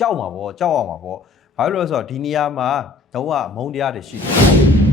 ကြောက်မှာပေါ့ကြောက်အောင်မှာပေါ့ဘာလို့လဲဆိုတော့ဒီနေရာမှာတော့ကမုန်းတရားတွေရှိတယ်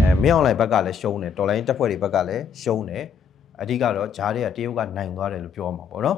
အဲမင်းအွန်လိုင်းဘက်ကလည်းရှုံးတယ်တော်လိုင်းတက်ဖွဲ့တွေဘက်ကလည်းရှုံးတယ်အဓိကတော့ဂျားတွေကတရုတ်ကနိုင်သွားတယ်လို့ပြောမှာပေါ့နော်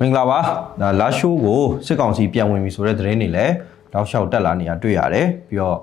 မင်္ဂလာပါဒါလာရှိုးကိုစစ်ကောင်စီပြန်ဝင်ပြီဆိုတဲ့သတင်းတွေလည်းတောက်လျှောက်တက်လာနေတာတွေ့ရတယ်ပြီးတော့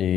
ဒီ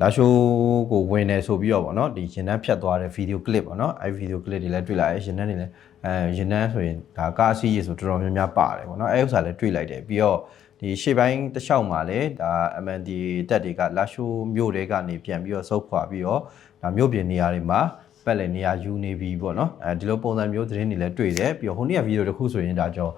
လာရှိုးကိုဝင်တယ်ဆိုပြီးတော့ဗောနော်ဒီရင်နှန်းဖြတ်သွားတဲ့ဗီဒီယိုကလစ်ဗောနော်အဲဗီဒီယိုကလစ်တွေလည်းတွေ့လာတယ်ရင်နှန်းတွေလည်းအဲရင်နှန်းဆိုရင်ဒါကားအစီးရေဆိုတော်တော်များများပါတယ်ဗောနော်အဲဥစ္စာလည်းတွေ့လိုက်တယ်ပြီးတော့ဒီရှေ့ပိုင်းတစ်လျှောက်မှာလည်းဒါ MND တက်တွေကလာရှိုးမြို့တွေကနေပြန်ပြီးတော့ဆုတ်ခွာပြီးတော့ဒါမြို့ပြင်နေရာတွေမှာပက်လည်းနေရာယူနေပြီပေါ့နော်အဲဒီလိုပုံစံမျိုးသတင်းတွေလည်းတွေ့တယ်ပြီးတော့ဟိုနေ့ကဗီဒီယိုတစ်ခုဆိုရင်ဒါကြော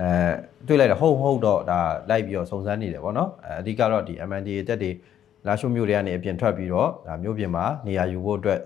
အဲတွေ့လိုက်တယ်ဟုတ်ဟုတ်တော့ဒါလိုက်ပြီးတော့စုံစမ်းနေတယ်ပေါ့နော်အဲအဓိကတော့ဒီ MND တက်တွေ လာရှိုးမြို့တွေကနေအပြင်ထွက်ပြီးတော့ဒါမြို့ပြင်မှာနေရာယူဖို့အတွက်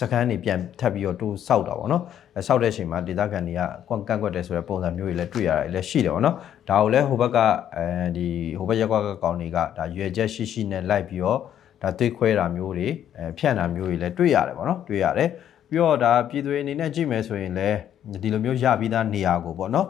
စကန်းတွေပြန်ထပ်ပြီးတော့တူဆောက်တာပေါ့နော်အဲဆောက်တဲ့အချိန်မှာဒေသခံတွေကကွန်ကန့်ကွက်တယ်ဆိုတဲ့ပုံစံမျိုးတွေလည်းတွေ့ရတယ်လည်းရှိတယ်ပေါ့နော်ဒါကိုလည်းဟိုဘက်ကအဲဒီဟိုဘက်ရက်ကွက်ကကောင်တွေကဒါရွယ်ချက်ရှိရှိနဲ့လိုက်ပြီးတော့ဒါသွေးခွဲတာမျိုးတွေအဲဖြန့်တာမျိုးတွေလည်းတွေ့ရတယ်ပေါ့နော်တွေ့ရတယ်ပြီးတော့ဒါပြည်သူတွေအနေနဲ့ကြည့်မယ်ဆိုရင်လည်းဒီလိုမျိုးရပြီးသားနေရာကိုပေါ့နော်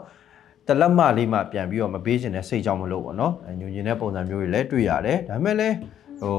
တလက်မလေးမှပြန်ပြီးတော့မပေးချင်တဲ့စိတ်ကြောင့်မလို့ပေါ့နော်အဲညွန်ညင်တဲ့ပုံစံမျိုးတွေလည်းတွေ့ရတယ်ဒါပေမဲ့လည်း ဟို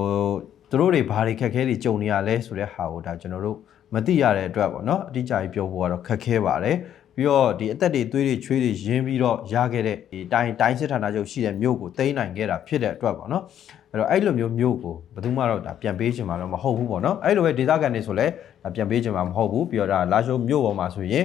သူတို့တွေဘာတွေခက်ခဲတွေကြုံနေရလဲဆိုတဲ့ဟာကိုဒါကျွန်တော်တို့မသိရတဲ့အတွက်ပေါ့နော်အတိအကျကြီးပြောဖို့ကတော့ခက်ခဲပါတယ်ပြီးတော့ဒီအသက်တွေသွေးတွေချွေးတွေရင်းပြီးတော့ရခဲ့တဲ့ဒီတိုင်းတိုင်းစစ်ဌာနချုပ်ရှိတဲ့မြို့ကိုသိမ်းနိုင်ခဲ့တာဖြစ်တဲ့အတွက်ပေါ့နော်အဲ့တော့အဲ့လိုမျိုးမျိုးကိုဘယ်သူမှတော့ဒါပြန်ပေးချင်မှာတော့မဟုတ်ဘူးပေါ့နော်အဲ့လိုပဲဒေသခံတွေဆိုလည်းဒါပြန်ပေးချင်မှာမဟုတ်ဘူးပြီးတော့ဒါလာရှိုးမျိုးပေါ်မှာဆိုရင်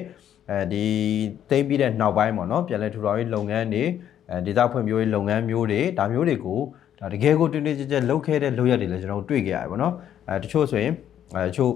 အဲဒီတိမ့်ပြီးတဲ့နောက်ပိုင်းပေါ့နော်ပြန်လဲထူထောင်ရေးလုပ်ငန်းတွေအဲဒေသဖွံ့ဖြိုးရေးလုပ်ငန်းမျိုးတွေဒါမျိုးတွေကို ဒါတကယ်ကိုတွင်တွင်ကြဲကြဲလုပ်ခဲ့တဲ့လုပ်ရက်တွေလည်းကျွန်တော်တို့တွေ့ကြရတယ်ပေါ့နော်အဲတချို့ဆိုရင်အဲတချို့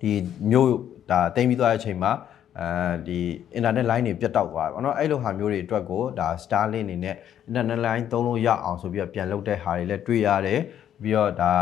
ဒီမျိုးဒါတိမ့်ပြီးသွားတဲ့အချိန်မှာအဲဒီ internet line တွေပြတ်တောက်သွားတယ်ပေါ့နော်အဲ့လိုဟာမျိုးတွေအတွက်ကိုဒါ Starlink အနေနဲ့ internet line သုံးလို့ရအောင်ဆိုပြီးတော့ပြန်လုပ်တဲ့ဟာတွေလည်းတွေ့ရတယ်ပြီးတော့ဒါ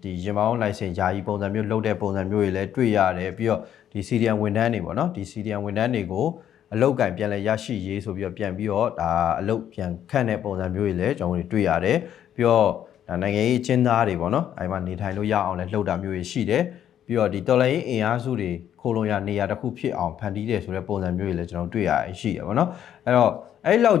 ဒီရင်မောင်း license ယာယီပုံစံမျိုးလုပ်တဲ့ပုံစံမျိုးတွေလည်းတွေ့ရတယ်ပြီးတော့ဒီ CDN ဝန်ထမ်းတွေပေါ့နော်ဒီ CDN ဝန်ထမ်းတွေကို အလုတ်ကင်ပြန်လဲရရှိရေးဆိုပြီးတော့ပြန်ပြီးတော့ဒါအလုတ်ပြန်ခန့်တဲ့ပုံစံမျိုးတွေလည်းကျွန်တော်တို့တွေ့ရတယ်ပြီးတော့ဒါနိုင်ငံရေးအကျဉ်းသားတွေပေါ့နော်အဲဒီမှာနေထိုင်လို့ရအောင်လည်းလှုပ်တာမျိုးတွေရှိတယ်ပြီးတော့ဒီတော်လိုင်းအင်အားစုတွေခိုးလုံရနေရာတစ်ခုဖြစ်အောင်ဖန်တီးတယ်ဆိုတဲ့ပုံစံမျိုးတွေလည်းကျွန်တော်တွေ့ရရှိတယ်ပေါ့နော်အဲ့တော့အဲ့လောက်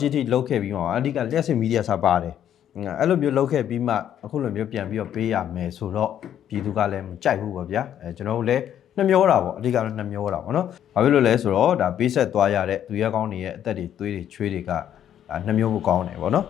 ကြီးထိလောက်ခဲ့ပြီးမှအဓိကလျှက်စစ်မီဒီယာစာပါတယ်အဲ့လိုမျိုးလောက်ခဲ့ပြီးမှအခုလိုမျိုးပြန်ပြီးတော့ပေးရမယ်ဆိုတော့ပြည်သူကလည်းမကြိုက်ဘူးပေါ့ဗျာအဲကျွန်တော်တို့လည်း နှမျောတာပေါ့အဓိကတော့နှမျောတာပေါ့နော်ဘာဖြစ်လို့လဲဆိုတော့ဒါပေးဆက်သွားရတဲ့သူရဲကောင်းတွေရဲ့အသက်တွေသွေးတွေချွေးတွေကဒါနှမျောဖို့ကောင်းတယ်ပေါ့နော်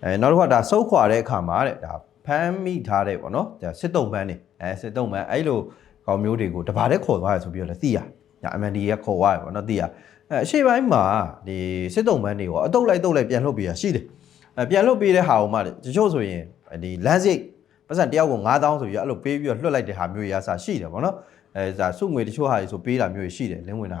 အဲနောက်တစ်ခါဒါစုပ်ခွာတဲ့အခါမှာတဲ့ဒါဖမ်းမိထားတဲ့ပေါ့နော်ဒါစစ်တုံးပန်းနေအဲစစ်တုံးပန်းအဲ့လိုကောင်မျိုးတွေကိုတဘာတဲ့ခေါ်သွားရဆိုပြီးတော့လည်းသိရ။ညာ MND ရဲ့ခေါ်သွားရပေါ့နော်သိရ။အဲအရှိပိုင်းမှာဒီစစ်တုံးပန်းတွေရောအတုတ်လိုက်တုတ်လိုက်ပြန်လှုပ်ပေးရရှိတယ်။အဲပြန်လှုပ်ပေးတဲ့ဟာကိုမှတချို့ဆိုရင်ဒီလမ်းစိတ်ပတ်စံတယောက်ကို9000ဆိုပြီးအဲ့လိုပေးပြီးတော့လွှတ်လိုက်တဲ့ဟာမျိုးတွေအစားရှိတယ်ပေါ့နော်။ အဲဒါစုငွေတချို့ဟာတွေဆိုပေးတာမျိုးတွေရှိတယ်လင်းဝင်တာ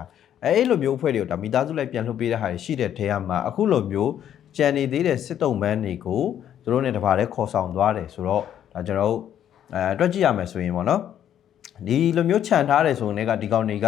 ။အဲအဲ့လိုမျိုးအဖွဲ့တွေကိုဒါမိသားစုလိုက်ပြန်လှုပ်ပေးတဲ့ဟာတွေရှိတဲ့ထဲမှာအခုလိုမျိုးကြံနေသေးတဲ့စစ်တုံးပန်းတွေကိုသူတို့နဲ့တဘာတဲ့ခေါ်ဆောင်သွားတယ်ဆိုတော့ဒါကျွန်တော်တို့အဲတွက်ကြည့်ရမယ်ဆိုရင်ပေါ့နော်ဒီလိုမျိုးခြံထားတယ်ဆိုရင်လည်းကဒီကောင်တွေက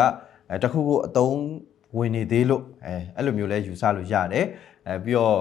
အဲတခုခုအတုံးဝင်နေသေးလို့အဲအဲ့လိုမျိုးလဲယူဆလို့ရတယ်အဲပြီးတော့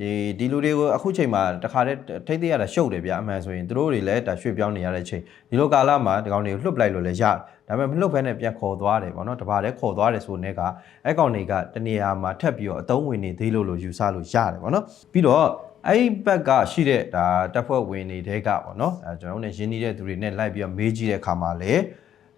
ဒီဒီလူတွေကိုအခုချိန်မှာတခါတည်းထိမ့်သိရတာရှုပ်တယ်ဗျအမှန်ဆိုရင်တို့တွေလည်းဒါရွှေ့ပြောင်းနေရတဲ့ချိန်ဒီလိုကာလမှာဒီကောင်တွေကိုလှုပ်ပလိုက်လို့လည်းရတယ်ဒါပေမဲ့မလှုပ်ဘဲနဲ့ပြန်ခေါ်သွားတယ်ပေါ့နော်တပါးတည်းခေါ်သွားတယ်ဆိုတဲ့ကအဲ့ကောင်တွေကတနေရာမှာထပ်ပြီးတော့အတုံးဝင်နေသေးလို့လို့ယူဆလို့ရတယ်ပေါ့နော်ပြီးတော့အဲ့ဘက်ကရှိတဲ့ဒါတပ်ဖွဲ့ဝင်တွေတဲကပေါ့နော်အဲကျွန်တော်တို့ ਨੇ ရင်းနှီးတဲ့သူတွေနဲ့လိုက်ပြီးတော့မေးကြည့်တဲ့အခါမှာလည်း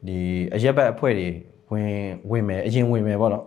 ဒီအရက်ဘက်အဖွဲ့တွေဝင်ဝင်မယ်အရင်ဝင်မယ်ပေါ့နော်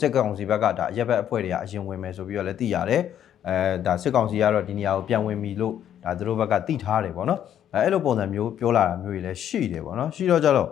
စစ်ကောင်စီဘက်ကဒါအရက်ဘက်အဖွဲ့တွေကအရင်ဝင်မယ်ဆိုပြီးတော့လည်းသိရတယ် အဲဒါစစ်ကောင်စီကတော့ဒီနေရာကိုပြန်ဝင်ပြီလို့ဒါသူတို့ဘက်ကသိထားတယ်ပေါ့နော်အဲအဲ့လိုပုံစံမျိုးပြောလာတာမျိုးတွေလည်းရှိတယ်ပေါ့နော်ရှိတော့ကြတော့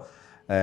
အဲ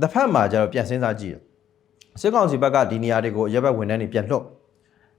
တစ်ဖက်မှာကျတော့ပြန်စဉ်းစားကြည့်စစ်ကောင်စီဘက်ကဒီနေရာတွေကိုအရက်ဘက်ဝင်တဲ့နေပြန်လွတ်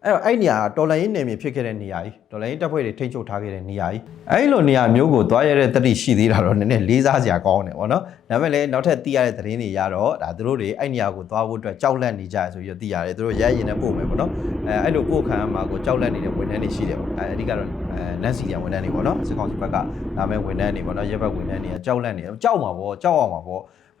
အဲ့တော့အဲ့နေရာကတော်လိုင်းရင်းနယ်မြေဖြစ်ခဲ့တဲ့နေရာကြီးတော်လိုင်းရင်းတပ်ဖွဲ့တွေထိန်းချုပ်ထားခဲ့တဲ့နေရာကြီးအဲ့လိုနေရာမျိုးကိုသွားရတဲ့တတိရှိသေးတာတော့နည်းနည်းလေးစားစရာကောင်းတယ်ဗောနော်ဒါပေမဲ့လည်းနောက်ထပ်သိရတဲ့သတင်းတွေရတော့ဒါသူတို့တွေအဲ့နေရာကိုသွားဖို့အတွက်ကြောက်လန့်နေကြရဆိုပြီးတော့သိရတယ်သူတို့ရဲရင်နဲ့ပို့မယ်ဗောနော်အဲအဲ့လိုပို့ခံရမှာကိုကြောက်လန့်နေတဲ့ဝန်ထမ်းတွေရှိတယ်ဗောအဲအဓိကတော့အဲနန်စီရန်ဝန်ထမ်းတွေဗောနော်စစ်ကောင်စီဘက်ကဒါမဲ့ဝန်ထမ်းတွေဗောနော်ရဲဘက်ဝန်ထမ်းတွေကကြောက်လန့်နေတယ်ကြောက်မှာဗောကြောက်အောင်မှာဗော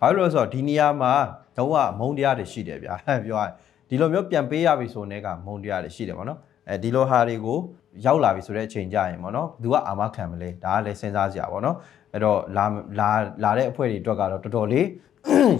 ဘာလို့လဲဆိုတော့ဒီနေရာမှာတော့ကမုံတရားတွေရှိတယ်ဗျာပြောရရင် ဒီလိုမျိုးပြန်ပေးရပြီဆိုတဲ့ကမုံတရားတွေရှိတယ်ဗောနော်အဲဒီလိုဟာတွေကိုရောက်လာပြီဆိုတဲ့အချိန်ကြရင်ပေါ့နော်ဘသူကအာမခံမလဲဒါကလည်းစဉ်းစားကြပါပေါ့နော်အဲ့တော့လာလာလာတဲ့အဖွဲ့တွေအတွက်ကတော့တော်တော်လေး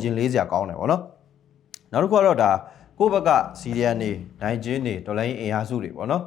ရင်လေးစရာကောင်းတယ်ဗောနော်နောက်တစ်ခုကတော့ဒါကိုယ့်ဘက်ကစီရီယန်နေနိုင်ချင်းနေတော်လိုင်းအင်အားစုတွေဗောနော်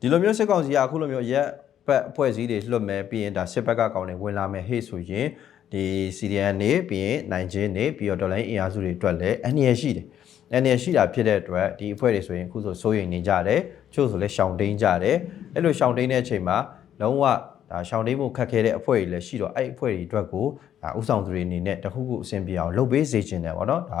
ဒီလိုမျိုးစစ်ကောင်စီကအခုလိုမျိုးရက်ဘက်အဖွဲ့အစည်းတွေလွတ်မယ်ပြီးရင်ဒါစစ်ဘက်ကကောင်းနေဝင်လာမယ်ဟေ့ဆိုရင်ဒီစီရီယန်နေပြီးရင်နိုင်ချင်းနေပြီးတော့တော်လိုင်းအင်အားစုတွေအတွက်လည်းအနည်းရှိတယ် အနေရှိတာဖြစ်တဲ့အတွက်ဒီအဖွဲ့တွေဆိုရင်အခုဆိုစိုးရိမ်နေကြတယ်ချို့ဆိုလည်းရှောင်တိန်ကြတယ်အဲ့လိုရှောင်တိန်တဲ့အချိန်မှာလုံးဝဒါရှောင်တိန်မှုခက်ခဲတဲ့အဖွဲ့တွေလည်းရှိတော့အဲ့အဖွဲ့တွေအတွက်ကိုဒါဥဆောင်သူတွေအနေနဲ့တခုခုအဆင်ပြေအောင်လုပ်ပေးစေချင်တယ်ပေါ့နော်ဒါ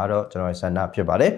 ကတော့ကျွန်တော်ရဲ့ဆန္ဒဖြစ်ပါတယ်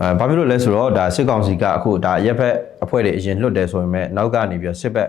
အဲဘာဖြစ်လို့လဲဆိုတော့ဒါစစ်ကောင်စီကအခုဒါရက်ဖက်အဖွဲ့တွေအရင်လွတ်တယ်ဆိုရင်မဲ့နောက်ကနေပြီးတော့စစ်ဘက်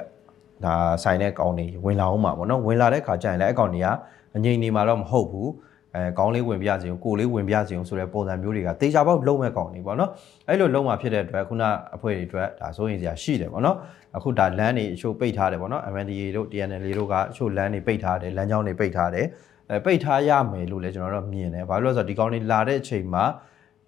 ဒါဆိုင်တဲ့ကောင်တွေဝင်လာအောင်မှာပေါ့နော်ဝင်လာတဲ့ခါကျရင်လည်းအကောင်တွေကအငြိမ်နေမှာတော့မဟုတ်ဘူး အဲကောင်းလေးဝင်ပြစီအောင်ကိုလေးဝင်ပြစီအောင်ဆိုတဲ့ပုံစံမျိုးတွေကတေချာပေါက်လုံးမဲ့ကောင်းနေပေါ့နော်အဲ့လိုလုံးမှာဖြစ်တဲ့အတွက်ခုနအဖွဲ့တွေအတွက်ဒါစိုးရင်စရာရှိတယ်ပေါ့နော်အခုဒါလမ်းတွေအချို့ပိတ်ထားတယ်ပေါ့နော် MNDA တို့ TNL တို့ကအချို့လမ်းတွေပိတ်ထားတယ်လမ်းကြောင်းတွေပိတ်ထားတယ်အဲပိတ်ထားရမယ်လို့လည်းကျွန်တော်တို့မြင်တယ်ဘာလို့လဲဆိုတော့ဒီကောင်းတွေလာတဲ့အချိန်မှာ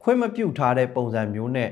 ခွင့်မပြုတ်ထားတဲ့ပုံစံမျိုးနဲ့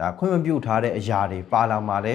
ဒါခွင့်မပြုတ်ထားတဲ့အရာတွေပါလာမှာလေ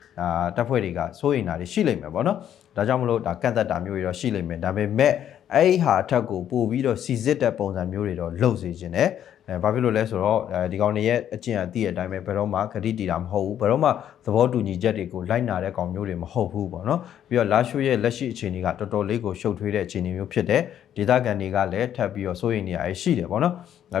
ဒါတပ်ဖွဲ့တွေကစိုးရင်တာတွေရှိလိမ့်မယ်ပေါ့နော်ဒါကြောင့်မလို့ဒါကန့်သက်တာမျိုးတွေတော့ရှိလိမ့်မယ်ဒါပေမဲ့အဲ့ဒီဟာအထက်ကိုပို့ပြီးတော့စီစစ်တဲ့ပုံစံမျိုးတွေတော့လုပ်စေခြင်းနဲ့အဲဘာဖြစ်လို့လဲဆိုတော့အဲဒီကောင်တွေရဲ့အကျင့်အသိအတိုင်းပဲဘယ်တော့မှဂတိတီတာမဟုတ်ဘူးဘယ်တော့မှသဘောတူညီချက်တွေကိုလိုက်နာတဲ့ကောင်မျိုးတွေမဟုတ်ဘူးပေါ့နော်ပြီးတော့လာရှိုးရဲ့လက်ရှိအခြေအနေကတော်တော်လေးကိုရှုပ်ထွေးတဲ့အခြေအနေမျိုးဖြစ်တဲ့ဒေသခံတွေကလည်းထပ်ပြီးတော့စိုးရိမ်နေရရှိတယ်ပေါ့နော်အဲ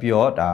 ပြီးတော့ဒါ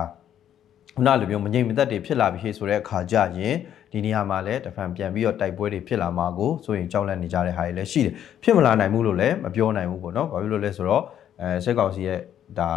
ခုနလိုမျိုးမငြိမ်မသက်တွေဖြစ်လာပြီဆိုတဲ့အခါကျရင် ဒီနေရာမှာလည်းတဖန်ပြန်ပြီးတော့တိုက်ပွဲတွေဖြစ်လာမှာကိုဆိုရင်ကြောက်လန့်နေကြတဲ့ဟာတွေလည်းရှိတယ်ဖြစ်မလာနိုင်ဘူးလို့လည်းမပြောနိုင်ဘူးပေါ့နော်ဘာဖြစ်လို့လဲဆိုတော့အဲစစ်ကောင်စီရဲ့ဒါ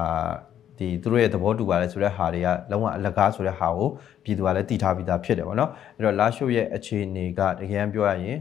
ဒီသူတို့ရဲ့သဘောတူပါလဲဆိုတဲ့ဟာတွေကလုံးဝအလကားဆိုတဲ့ဟာကိုပြည်သူကလည်းတည်ထားပြီးသားဖြစ်တယ်ပေါ့နော်အဲ့တော့လာရှိုရဲ့အခြေအနေကတကယ်ပြောရရင်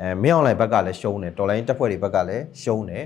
အဲမင်းအွန်လိုင်းဘက်ကလည်းရှုံးတယ်တော်လိုင်းတက်ဖွဲ့တွေဘက်ကလည်းရှုံးတယ်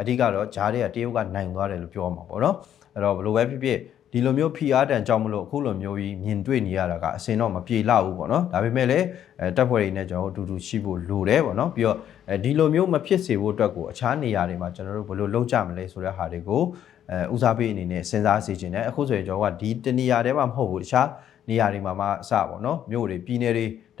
အဓိကတော့ဂျားတွေကတရုတ်ကနိုင်သွားတယ်လို့ပြောမှာပေါ့နော်အဲ့တော့ဘယ်လိုပဲဖြစ်ဖြစ် ဒီလိုမျိုး PR တန်ကြောင့်မလို့အခုလိုမျိုးကြီးမြင်တွေ့နေရတာကအစင်တော့မပြေလောက်ဘူးပေါ့နော်ဒါပေမဲ့လည်းအဲတပ်ဖွဲ့တွေနဲ့ကျွန်တော်တို့အတူတူရှိဖို့လိုတယ်ပေါ့နော်ပြီးတော့အဲဒီလိုမျိုးမဖြစ်စေဖို့အတွက်ကိုအခြားနေရာတွေမှာကျွန်တော်တို့ဘယ်လိုလုပ်ကြမလဲဆိုတဲ့ဟာတွေကိုအဲဦးစားပေးအနေနဲ့စဉ်းစားစေချင်တယ်အခုဆိုရင်ကျွန်တော်ကဒီတနေရာထဲမှာမဟုတ်ဘူးတခြားနေရာတွေမှာမှအစပေါ့နော်မြို့တွေပြည်နယ်တွေတ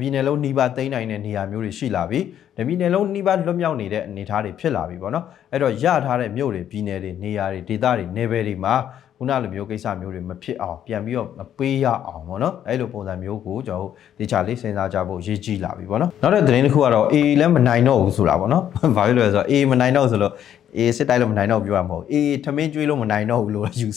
ပြည်နယ်လုံးနှီးပါသိမ်းနိုင်တဲ့နေရာမျိုးတွေရှိလာပြီတပြည်နယ်လုံးနှီးပါလွတ်မြောက်နေတဲ့အနေအထားတွေဖြစ်လာပြီပေါ့နော်အဲ့တော့ရထားတဲ့မြို့တွေပြည်နယ်တွေနေရာတွေဒေသတွေနယ်ပယ်တွေမှာ ခုနလိုမျိုးကိစ္စမျိုးတွေမဖြစ်အောင်ပြန်ပြီးတော့မပေးရအောင်ပေါ့နော်အဲ့လိုပုံစံမျိုးကိုကျွန်တော်တို့တေချာလေးစဉ်းစားကြဖို့ရည်ကြီးလာပြီပေါ့နော်နောက်တဲ့သတင်းတစ်ခုကတော့ A လည်းမနိုင်တော့ဘူးဆိုတာပေါ့နော်ဘာဖြစ်လို့လဲဆိုတော့ A မနိုင်တော့ဆိုလို့ A စစ်တိုက်လို့မနိုင်တော့ပြောရမှာမဟုတ် A ထမင်းကျွေးလို့မနိုင်တော့ဘူးလို့ယူ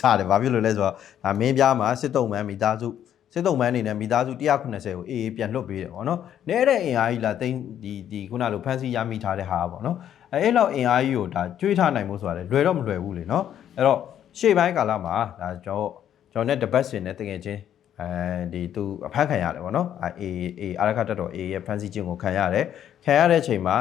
ဆတယ်ဘာဖြစ်လို့လဲဆိုတော့ဒါမင်းပြားမှာစစ်တုံးမှန်းမိသားစုစစ်တုံးမှန်းအနေနဲ့မိသားစု190ကို AA ပြန်လွတ်ပေးတယ်ပေါ့နော်။နဲတဲ့အင်အားကြီးလာတိန်းဒီဒီခုနလိုဖန်စီရမိထားတဲ့ဟာပေါ့နော်။အဲအဲ့လောက်အင်အားကြီးကိုဒါကျွေးထားနိုင်မှုဆိုတာလေလွယ်တော့မလွယ်ဘူးလေနော်။အဲ့တော့ ရှေ့ပိုင်းကာလမှာဒါကျွန်တော်ကျွန်တော်နဲ့တပတ်စင်နဲ့တကယ်ချင်းအဲဒီသူအဖမ်းခံရတယ်ပေါ့နော်အဲ A A အာရခတက်တော် A ရဲ့ဖမ်းဆီးခြင်းကိုခံရတယ်ခံရတဲ့အချိန်မှာ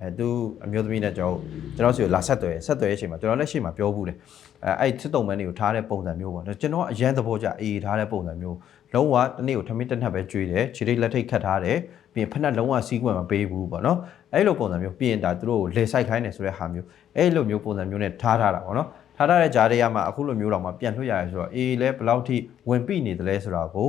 အဲသူအမျိုးသမီးနဲ့ကျွန်တော်ကျွန်တော်စီကိုလာဆက်သွယ်ဆက်သွယ်တဲ့အချိန်မှာကျွန်တော်လက်ရှိမှာပြောဘူးတယ်အဲအဲ့စစ်တုံးမန်းတွေကိုထားတဲ့ပုံစံမျိုးပေါ့ကျွန်တော်အရန်သဘောကျ A ထားတဲ့ပုံစံမျိုးလုံးဝတနေ့ကိုထမင်းတက်နှက်ပဲကျွေးတယ်ခြေထိတ်လက်ထိတ်ခတ်ထားတယ်ပြီးရင်ဖက်နှက်လုံးဝစီးကွက်မပေးဘူးပေါ့နော်အဲ့လိုပုံစံမျိုးပြီးရင်ဒါသူတို့ကိုလေဆိုင်ခိုင်းတယ်ဆိုတဲ့ဟာမျိုးအဲ့လိုမျိုးပုံစံမျိုးနဲ့ထားထားတာပေါ့နော် ထားထားတဲ့ဂျားတွေကမှအခုလိုမျိုးတော့မှပြန်ထွက်ရရဆိုတော့အေးလဲဘယ်လောက်ထိဝင်ပြီနေတယ်လဲဆိုတာကို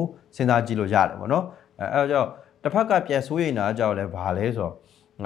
စဉ်းစားကြည့်လို့ရတယ်ပေါ့နော်အဲအဲကြောင့်တစ်ဖက်ကပြန်ဆိုးရင်တာအကြောင်းလဲဘာလဲဆိုတော့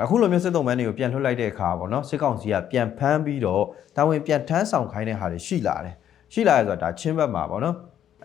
အခုလိုမျိုးစစ်တုံးမန်းတွေကိုပြန်လွှတ်လိုက်တဲ့အခါပေါ့နော်စစ်ကောင်စီကပြန်ဖမ်းပြီးတော့တာဝန်ပြန်ထမ်းဆောင်ခိုင်းတဲ့ဟာတွေရှိလာတယ်ရှိလာရဆိုတော့ဒါချင်းဘက်မှာပေါ့နော်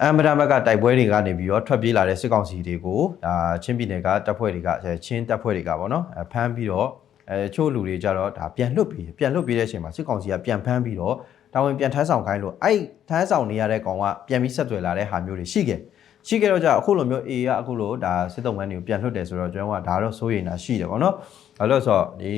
အမ်မဒန်ဘက်ကတိုက်ပွဲတွေကနေပြီးတော့ထွက်ပြေးလာတဲ့စစ်ကောင်စီတွေကိုဒါချင်းပြည်နယ်ကတပ်ဖွဲ့တွေကချင်းတပ်ဖွဲ့တွေကပေါ့နော်ဖမ်းပြီးတော့အဲချို့လူတွေကြတော့ဒါပြန်လွတ်ပြီးပြန်လွတ်ပြီးတဲ့အချိန်မှာစစ်ကောင်စီကပြန်ဖမ်းပြီးတော့ တာဝန်ပြန်ထမ်းဆောင်ခိုင်းလို့အဲ့ထမ်းဆောင်နေရတဲ့ကောင်ကပြန်ပြီးဆက်သွယ်လာတဲ့ဟာမျိုးတွေရှိခဲ့ရှိခဲ့တော့ကြအခုလိုမျိုး A ကအခုလိုဒါစစ်တုံးမန်းတွေကိုပြန်လွတ်တယ်ဆိုတော့ကျွန်တော်ကဒါတော့စိုးရိမ်တာရှိတယ်ဗောနော်ဘာလို့လဲဆိုတော့ဒီ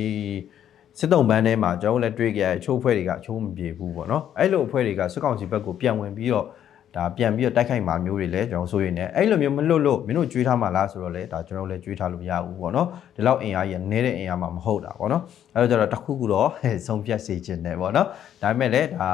စစ်တုံးပန်းထဲမှာကျွန်တော်လည်းတွေးကြရချိုးဖွဲ့တွေကအချိုးမပြေဘူးပေါ့နော်အဲ့လိုအဖွဲ့တွေကစစ်ကောင်စီဘက်ကိုပြန်ဝင်ပြီးတော့ ဒါပြန်ပြီးတော့တိုက်ခိုက်မှာမျိုးတွေလည်းကျွန်တော်ဆိုရင်လည်းအဲ့လိုမျိုးမလွတ်လို့မင်းတို့ကြွေးထားမှာလားဆိုတော့လေဒါကျွန်တော်လည်းကြွေးထားလို့မရဘူးပေါ့နော်ဒီလောက်အင်အားကြီးနဲတဲ့အင်အားမှမဟုတ်တာပေါ့နော်အဲ့တော့ကျတော့တစ်ခုခုတော့ဆုံးဖြတ်စေခြင်းတယ်ပေါ့နော်ဒါပေမဲ့လည်းဒါ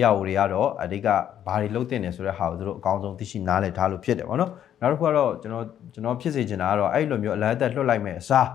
ရအောင်တွေကတော့အဓိကဘာတွေလုပ်တင်နေဆိုတဲ့ဟာကိုသူတို့အကောင်းဆုံးသိရှိနားလည်ထားလို့ဖြစ်တယ်ပေါ့နော်နောက်တစ်ခုကတော့ကျွန်တော်ကျွန်တော်ဖြစ်စေချင်တာကတော့အဲ့လိုမျိုးအလန်းအသက်လွတ်လိုက်မဲ့အစား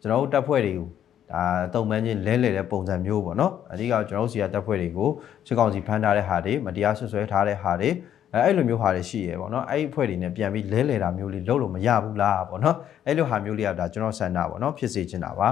ကျွန်တော်တို့တပ်ဖွဲ့တွေကို ဒါတုံမှန်းချင်းလဲလှယ်တဲ့ပုံစံမျိုးပေါ့နော်အဓိကကျွန်တော်တို့စီကတပ်ဖွဲ့တွေကိုစစ်ကောင်စီဖမ်းထားတဲ့ဟာတွေမတရားဆွဆွဲထားတဲ့ဟာတွေအဲအဲ့လိုမျိုးဟာတွေရှိရပေါ့နော်အဲ့ဒီအဖွဲ့တွေနဲ့ပြန်ပြီးလဲလှယ်တာမျိုးလေးလုပ်လို့မရဘူးလားပေါ့နော်အဲ့လိုဟာမျိုးလေးကဒါကျွန်တော်ဆန္ဒပေါ့နော်ဖြစ်စေချင်တာပါ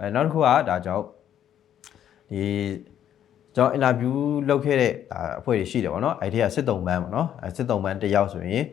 အဲနောက်တစ်ခုကဒါကြောင့်ဒီကျွန်တော်အင်တာဗျူးလုပ်ခဲ့တဲ့ဒါအဖွဲ့တွေရှိတယ်ပေါ့နော်အဲ့ဒီကစစ်တုံးပန်းပေါ့နော်အဲစစ်တုံးပန်းတစ်ယောက်ဆိုရင်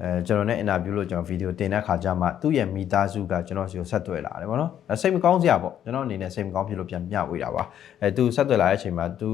အဲကျွန်တော်နဲ့အင်တာဗျူးလို့ကျွန်တော်ဗီဒီယိုတင်တဲ့ခါကျမှသူ့ရဲ့မိသားစုကကျွန်တော်စီကိုဆက်သွယ်လာတယ်ပေါ့နော်အဲစိတ်မကောင်းစရာပေါ့ကျွန်တော်အနေနဲ့စိတ်မကောင်းဖြစ်လို့ပြန်မျှဝေတာပါအဲသူဆက်သွယ်လာတဲ့အချိန်မှာသူ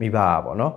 မိဘကပေါ့နော်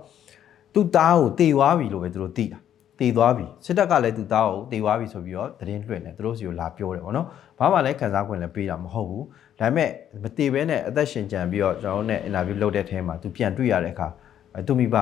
သူ့သားကိုတေသွားပြီလို့ပဲသူတို့သိတာတေသွားပြီစစ်တပ်ကလည်းသူ့သားကိုတေသွားပြီဆိုပြီးတော့သတင်းလွှင့်တယ်သူတို့စီကိုလာပြောတယ်ပေါ့နော်ဘာမှလည်းခံစား권လည်းပေးတာမဟုတ်ဘူးဒါပေမဲ့မတေဘဲနဲ့အသက်ရှင်ကြံပြီးတော့ကျွန်တော်တို့နဲ့အင်တာဗျူးလုပ်တဲ့ထဲမှာသူပြန်တွေ့ရတဲ့အခါအဲသူမိဘ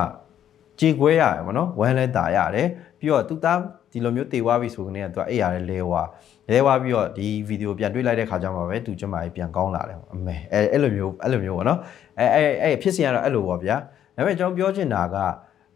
ကြေခွဲရတယ်ဗောနော်ဝမ်းလဲတာရတယ်ပြီးတော့သူသားဒီလိုမျိုးတေသွားပြီဆိုကနေကသူကအဲ့ရတယ်လဲဝါလဲဝါပြီးတော့ဒီဗီဒီယိုပြန်တွေ့လိုက်တဲ့ခါကျမှပဲသူကျမကြီးပြန်ကောင်းလာတယ်အမေအဲအဲ့လိုမျိုးအဲ့လိုမျိုးဗောနော်အဲအဲအဲဖြစ်စဉ်ကတော့အဲ့လိုပေါ့ဗျာဒါပေမဲ့ကျွန်တော်ပြောချင်တာက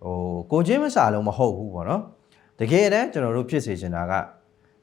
ဟိုကိုချင်းမစာလုံးမဟုတ်ဘူးဗောနော်တကယ်တမ်းကျွန်တော်တို့ဖြစ်စေချင်တာက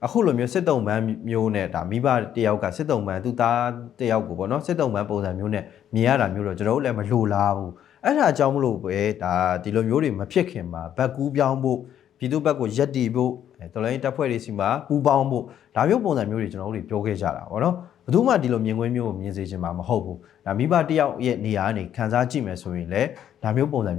အခုလိုမျိုးစစ်တုံးပန်းမျိုးနဲ့ဒါမိဘတယောက်ကစစ်တုံးပန်းသူသားတယောက်ကိုဗောနော်စစ်တုံးပန်းပုံစံမျိုးနဲ့မြင်ရတာမျိုးတော့ကျွန်တော်တို့လည်းမလိုလားဘူး အဲ့ဒါအကြောင်းမလို့ပဲဒါဒီလိုမျိုးတွေမဖြစ်ခင်မှာဘက်ကူးပြောင်းဖို့ပြည်သူဘက်ကိုရက်တီဖို့အဲတော်လိုင်းတပ်ဖွဲ့တွေစီမှာပူးပေါင်းဖို့ဒါမျိုးပုံစံမျိုးတွေကျွန်တော်တို့တွေပြောခဲ့ကြတာဗောနော်ဘယ်သူမှဒီလိုမြင်ကွင်းမျိုးကိုမြင်စေချင်မှာမဟုတ်ဘူးဒါမိဘတစ်ယောက်ရဲ့နေရာကနေခံစားကြည့်မယ်ဆိုရင်လည်းဒါမျိုးပုံစံ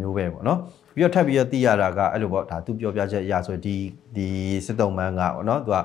မျိုးပဲဗောနော်ပြီးတော့ထပ်ပြီးတော့သိရတာကအဲ့လိုပေါ့ဒါသူပြောပြချက်အရာဆိုဒီဒီစစ်တုံးမန်းကဗောနော်သူက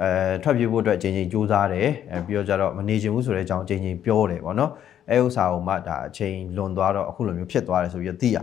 အဲထွက်ပြေးဖို့အတွက်အချိန်ချင်းစူးစမ်းတယ်အဲပြီးတော့ကြတော့မနေချင်ဘူးဆိုတဲ့အကြောင်းအချိန်ချင်းပြောတယ်ဗောနော် အဲဥစ္စာကိုမှဒါအချိန်လွန်သွားတော့အခုလိုမျိုးဖြစ်သွားတယ်ဆိုပြီးတော့သိရ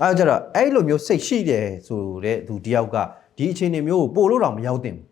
အဲဒါကြတော့အဲ့လိုမျိုးစိတ်ရှိတယ်ဆိုတဲ့သူတယောက်ကဒီအချိန်တွေမျိုးကိုပို့လို့တော့မရောက်သင့်ဘူး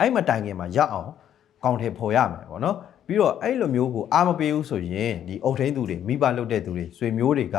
အဲ့မတိုင်ခင်မှာရအောင်ကောင်းထည်ဖော်ရမယ်ပေါ့နော်ပြီးတော့အဲ့လိုမျိုးကိုအားမပေးဘူးဆိုရင်ဒီအုတ်ထင်းသူတွေမိဘလုပ်တဲ့သူတွေဆွေမျိုးတွေက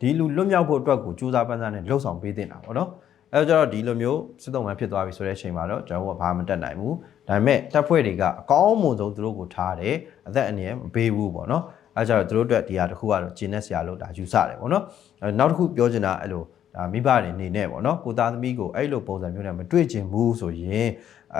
ဒီလူလွတ်မြောက်ဖို့အတွက်ကိုကြိုးစားပန်းစားနဲ့လှုပ်ဆောင်ပေးတင်တာပေါ့နော်အဲဒါကြတော့ဒီလိုမျိုးစစ်တုံးမှဖြစ်သွားပြီဆိုတဲ့အချိန်မှာတော့ကျွန်တော်တို့ကဘာမှမတက်နိုင်ဘူး ဒါပေမဲ့တပ်ဖွဲ့တွေကအကောင်းမွန်ဆုံးသူတို့ကိုထားတယ်အသက်အန္တရာယ်မပေးဘူးပေါ့နော်အဲဒါကြတော့သူတို့အတွက်ဒီဟာတစ်ခုကတော့ဂျင်းနဲ့ဆရာလို့ဒါယူဆတယ်ပေါ့နော်အဲနောက်တစ်ခုပြောချင်တာအဲ့လိုဒါမိဘတွေအနေနဲ့ပေါ့နော်ကိုသားသမီးကိုအဲ့လိုပုံစံမျိုးနဲ့မတွေ့ချင်ဘူးဆိုရင်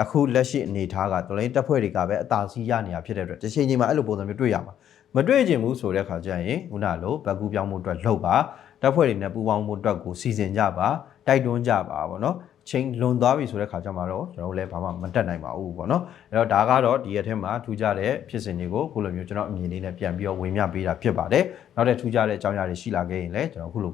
အခုလက်ရှိအနေထားကတော်လိုင်းတပ်ဖွဲ့တွေကပဲအသာစီးရနေတာဖြစ်တဲ့အတွက်တစ်ချိန်ချိန်မှာအဲ့လိုပုံစံမျိုးတွေ့ရမှာမတွေ့ချင်ဘူးဆိုတဲ့ခါကျရင်ခုနလိုဘက်ကူပြောင်းမှုအတွက်လှုပ်ပါတပ်ဖွဲ့တွေနဲ့ပူးပေါင်းမှုအတွက်ကိုစီစဉ်ကြပါ တိုက်တွန်းကြပါပေါ့နော်ချိန်လွန်သွားပြီဆိုတဲ့ခါကျမှတော့ကျွန်တော်တို့လည်းဘာမှမတက်နိုင်ပါဘူးပေါ့နော်အဲ့တော့ဒါကတော့ဒီရက်ထဲမှာထူးခြားတဲ့ဖြစ်စဉ်တွေကိုခုလိုမျိုးကျွန်တော်အမြင်လေးနဲ့ပြန်ပြီးတော့ဝင်မြပေးတာဖြစ်ပါတယ်နောက်တဲ့ထူးခြားတဲ့အကြောင်းအရာတွေရှိလာခဲ့ရင်လည်းကျွန်တော်ခုလို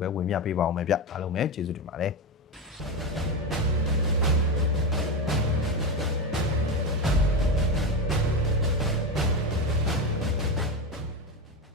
ပဲဝင်မြပေးပါအောင်မယ်ဗျအားလုံးပဲကျေးဇူးတင်ပါတယ်